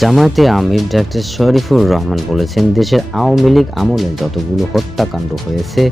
জামায়াতে আমির ডাক্তার শরীফুর রহমান বলেছেন, দেশের আওয়ামী লীগ আমলে যতগুলো হত্যাকাণ্ড হয়েছে,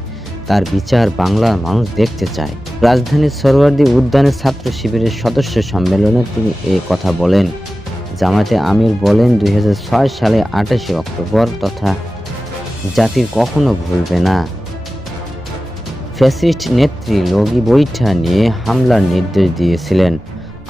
তার বিচার বাংলার মানুষ দেখতে চায়। রাজধানীর সরওয়ার্দী উদ্যানে ছাত্র শিবিরের সদস্য সম্মেলনে তিনি এ কথা বলেন। জামায়াতে আমির বলেন, দুই হাজার ছয় সালে আঠাশে অক্টোবর তথা জাতির কখনো ভুলবে না। ফ্যাসিস্ট নেত্রী লগি বৈঠা নিয়ে হামলার নির্দেশ দিয়েছিলেন।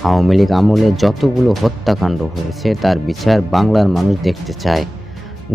আওয়ামী লীগ আমলে যতগুলো হত্যাকাণ্ড হয়েছে, তার বিচার বাংলার মানুষ দেখতে চায়।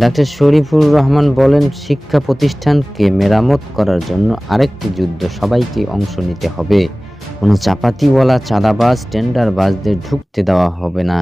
ডাক্তার শরীফুর রহমান বলেন, শিক্ষা প্রতিষ্ঠানকে মেরামত করার জন্য আরেকটি যুদ্ধ সবাইকে অংশ নিতে হবে। কোনো চাপাতিওয়ালা, চাঁদাবাজ, টেন্ডারবাজদের ঢুকতে দেওয়া হবে না।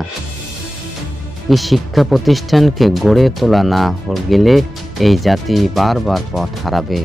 এই শিক্ষা প্রতিষ্ঠানকে গড়ে তোলা না গেলে এই জাতি বারবার পথ হারাবে।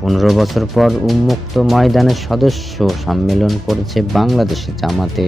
পনেরো বছর পর উন্মুক্ত ময়দানের সদস্য সম্মেলন করেছে বাংলাদেশের জামাতে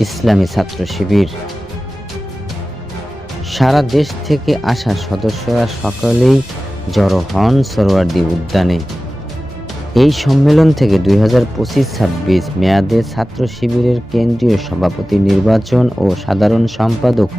ইসলামী ছাত্র শিবির। সারা দেশ থেকে আসা সদস্যরা সকলেই জড়ো হন সরোয়ার্দী উদ্যানে। এই সম্মেলন থেকে দুই হাজার পঁচিশ ছাব্বিশ মেয়াদে ছাত্র শিবিরের কেন্দ্রীয় সভাপতি নির্বাচন ও সাধারণ সম্পাদক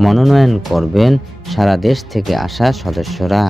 মনোনয়ন করবেন সারা দেশ থেকে আসা সদস্যরা।